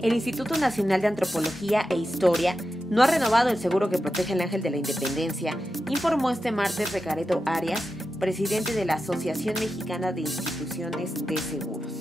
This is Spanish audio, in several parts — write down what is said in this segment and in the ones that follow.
El Instituto Nacional de Antropología e Historia no ha renovado el seguro que protege al ángel de la independencia, informó este martes Recaredo Arias, presidente de la Asociación Mexicana de Instituciones de Seguros.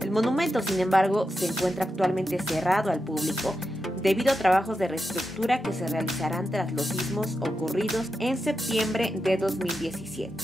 El monumento, sin embargo, se encuentra actualmente cerrado al público debido a trabajos de reestructura que se realizarán tras los sismos ocurridos en septiembre de 2017.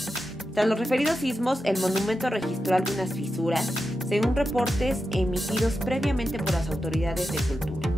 Tras los referidos sismos, el monumento registró algunas fisuras, según reportes emitidos previamente por las autoridades de cultura.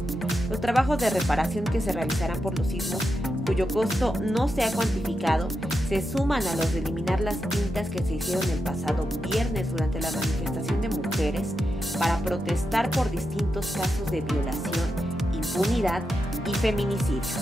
Los trabajos de reparación que se realizarán por los sismos, cuyo costo no se ha cuantificado, se suman a los de eliminar las pintas que se hicieron el pasado viernes durante la manifestación de mujeres para protestar por distintos casos de violación, impunidad y feminicidios.